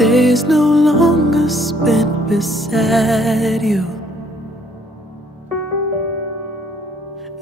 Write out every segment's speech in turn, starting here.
Days no longer spent beside you.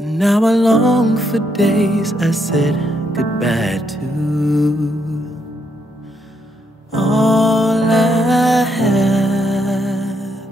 Now I long for days I said goodbye to. All I have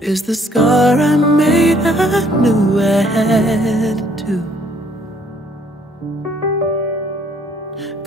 is the scar I made, I knew I had to.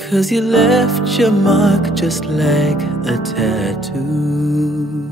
Cause you left your mark just like a tattoo.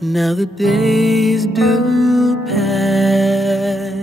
Now the days do pass.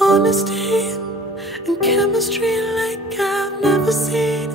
Honesty and chemistry like I've never seen.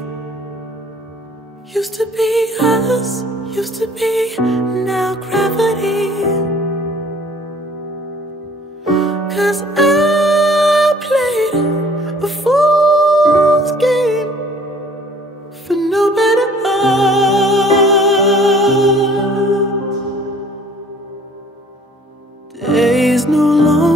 Used to be us, used to be now gravity.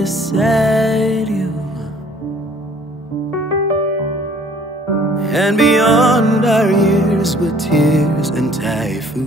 Beside you. And beyond our years were tears and typhoons.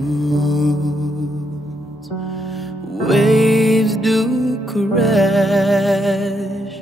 Waves do crash,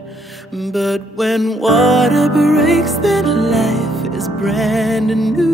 but when water breaks, then life is brand new.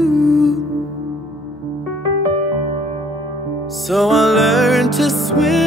So I learned to swim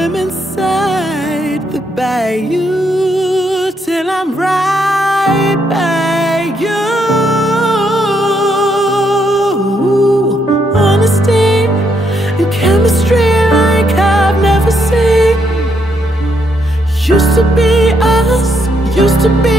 the bayou till I'm right by you. Honesty and chemistry like I've never seen. Used to be us, used to be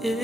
Days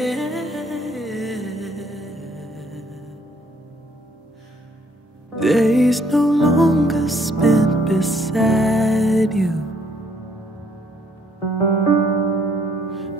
no longer spent beside you.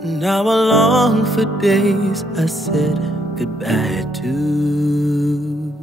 Now I long for days I said goodbye to.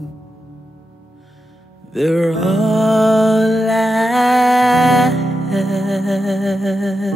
They're all I have.